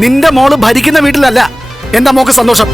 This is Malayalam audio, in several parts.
നിന്റെ മോൾ ഭരിക്കുന്ന വീട്ടിലല്ല. എന്റെ മോക്ക് സന്തോഷം?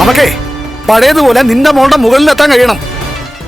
അവക്കെ പഴയതുപോലെ നിന്റെ മോളുടെ മുകളിലെത്താൻ കഴിയണം.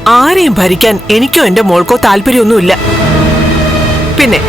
ആരെയും ഭരിക്കാൻ എനിക്കോ എന്റെ മോൾക്കോ താല്പര്യമൊന്നുമില്ല. പിന്നെ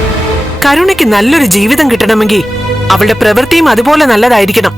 കരുണയ്ക്ക് നല്ലൊരു ജീവിതം കിട്ടണമെങ്കിൽ അവളുടെ പ്രവൃത്തിയും അതുപോലെ നല്ലതായിരിക്കണം.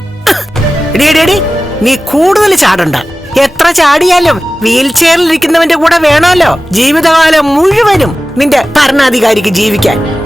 എടി, എടി, എടി, നീ കൂടുതൽ ചാടണ്ട. എത്ര ചാടിയാലും വീൽ ചെയറിൽ ഇരിക്കുന്നവന്റെ കൂടെ വേണമല്ലോ. ജീവിതകാലം മുഴുവനും നിന്റെ ഭരണാധികാരിക്ക് ജീവിക്കാൻ.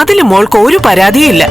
അതിൽ മോൾക്ക് ഒരു പരാതിയില്ല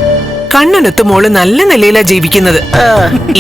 കണ്ണനൊത്ത് മോൾ നല്ല നിലയിലാ ജീവിക്കുന്നത്.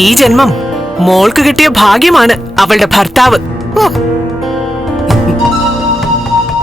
ഈ ജന്മം മോൾക്ക് കിട്ടിയ ഭാഗ്യമാണ് അവളുടെ ഭർത്താവ്.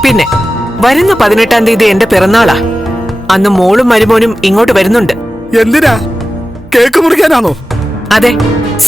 പിന്നെ വരുന്ന പതിനെട്ടാം തീയതി എന്റെ പിറന്നാളാ. അന്ന് മോളും മരുമോനും ഇങ്ങോട്ട് വരുന്നുണ്ട്. എന്തിനാ? കേക്ക് മുറിക്കാനാണോ? അതെ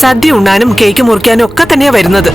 സദ്യ ഉണ്ണാനും കേക്ക് മുറിക്കാനും ഒക്കെ തന്നെയാ വരുന്നത്.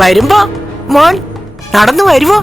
വരുമ്പോ മോൻ നടന്നു വരുമോ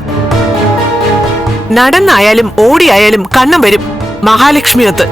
നടന്നായാലും ഓടിയായാലും കണ്ണം വരും. മഹാലക്ഷ്മി ഒത്ത്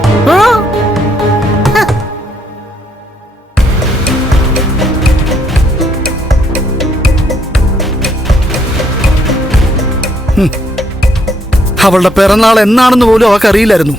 അവളുടെ പിറന്നാൾ എന്നാണെന്ന് പോലും അവൾക്ക് അറിയില്ലായിരുന്നു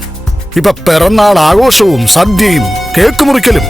ഇപ്പൊ പിറന്നാൾ ആഘോഷവും സദ്യയും കേക്ക് മുറിക്കലും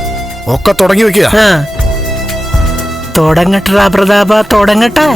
ഒക്കെ തുടങ്ങി വെക്കുക. തുടങ്ങട്ടാ പ്രതാപ തുടങ്ങട്ടെ.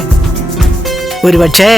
ഒരുപക്ഷേ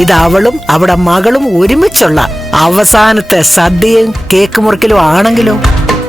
ഇത് അവളും അവിടെ മകളും ഒരുമിച്ചുള്ള അവസാനത്തെ സദ്യയും കേക്ക് മുറിക്കലും ആണെങ്കിലോ?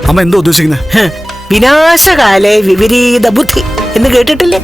അമ്മ എന്തോ ഉദ്ദേശിക്കുന്നത് വിനാശകാലെ വിപരീത ബുദ്ധി എന്ന് കേട്ടിട്ടില്ലേ?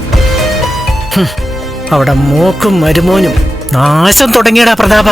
അവിടെ മോക്കും മരുമോനും നാശം തുടങ്ങിയടാ പ്രതാപ.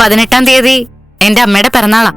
പതിനെട്ടാം തീയതി എന്റെ അമ്മയുടെ പിറന്നാളാ.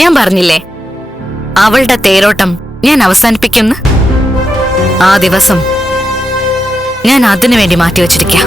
ഞാൻ പറഞ്ഞില്ലേ? അവളുടെ തേരോട്ടം ഞാൻ അവസാനിപ്പിക്കുന്നു ആ ദിവസം ഞാൻ അതിനു വേണ്ടി മാറ്റിവെച്ചിരിക്കാം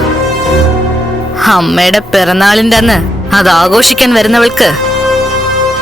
അമ്മയുടെ പിറന്നാളിന്റെ അന്ന് അത് ആഘോഷിക്കാൻ വരുന്നവൾക്ക്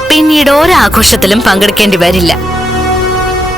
പിന്നീട് ഒരാഘോഷത്തിലും പങ്കെടുക്കേണ്ടി വരില്ല.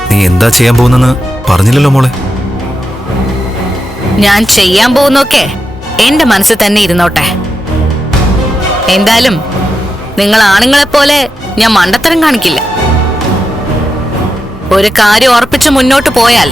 നീ എന്താ ചെയ്യാൻ പോകുന്നെന്ന് പറഞ്ഞില്ലല്ലോ മോളെ. ഞാൻ ചെയ്യാൻ പോകുന്നൊക്കെ എന്റെ മനസ്സിൽ തന്നെ ഇരുന്നോട്ടെ. എന്തായാലും നിങ്ങൾ ആണുങ്ങളെ പോലെ ഞാൻ മണ്ടത്തരം കാണിക്കില്ല. ഒരു കാര്യം ഉറപ്പിച്ച് മുന്നോട്ട് പോയാൽ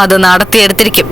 അത് നടത്തിയെടുത്തിരിക്കും.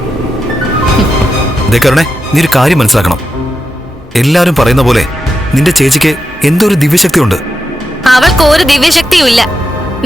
കരുണേ നീ ഒരു കാര്യം മനസ്സിലാക്കണം. എല്ലാരും പറയുന്ന പോലെ നിന്റെ ചേച്ചിക്ക് എന്തൊരു ഒരു ദിവ്യശക്തി ഉണ്ട് അവൾക്ക് ഒരു ദിവ്യശക്തിയും ഇല്ല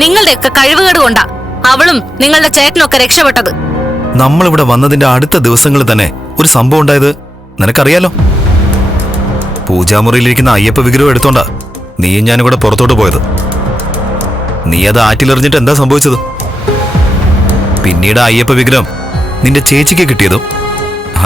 നിങ്ങളുടെയൊക്കെ കഴിവുകേട് കൊണ്ടാ അവളും നിങ്ങളുടെ ചേട്ടനൊക്കെ രക്ഷപ്പെട്ടത്. നമ്മളിവിടെ വന്നതിന്റെ അടുത്ത ദിവസങ്ങളിൽ തന്നെ ഒരു സംഭവം ഉണ്ടായത് നിനക്കറിയാലോ? പൂജാമുറിയിലിരിക്കുന്ന അയ്യപ്പ വിഗ്രഹം എടുത്തോണ്ടാ. നീയും ഞാനും കൂടെ പുറത്തോട്ട് പോയത്. നീ അത് ആറ്റിലെറിഞ്ഞിട്ട് എന്താ സംഭവിച്ചത്? പിന്നീട് അയ്യപ്പ വിഗ്രഹം നിന്റെ ചേച്ചിക്ക് കിട്ടിയതും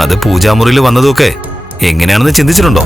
അത് പൂജാമുറിയിൽ വന്നതുമൊക്കെ എങ്ങനെയാണെന്ന് ചിന്തിച്ചിട്ടുണ്ടോ?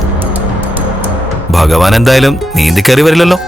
ഭഗവാൻ എന്തായാലും നീന്തിക്കയറി വരില്ലല്ലോ.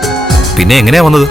പിന്നെ എങ്ങനെയാ വന്നത്?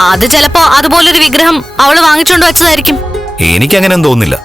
അത് ചിലപ്പോ അതുപോലൊരു വിഗ്രഹം അവൾ വാങ്ങിച്ചുകൊണ്ട് വെച്ചതായിരിക്കും. എനിക്കങ്ങനെ തോന്നില്ല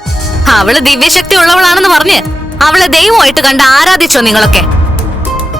അവൾ ദിവ്യശക്തി ഉള്ളവളാണെന്ന് പറഞ്ഞ് അവളെ ദൈവമായിട്ട് കണ്ട് ആരാധിച്ചോ നിങ്ങളൊക്കെ?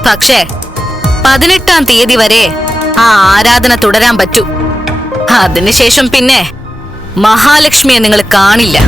പക്ഷേ പതിനെട്ടാം തീയതി വരെ ആ ആരാധന തുടരാൻ പറ്റൂ. അതിനുശേഷം പിന്നെ മഹാലക്ഷ്മിയെ നിങ്ങൾ കാണില്ല.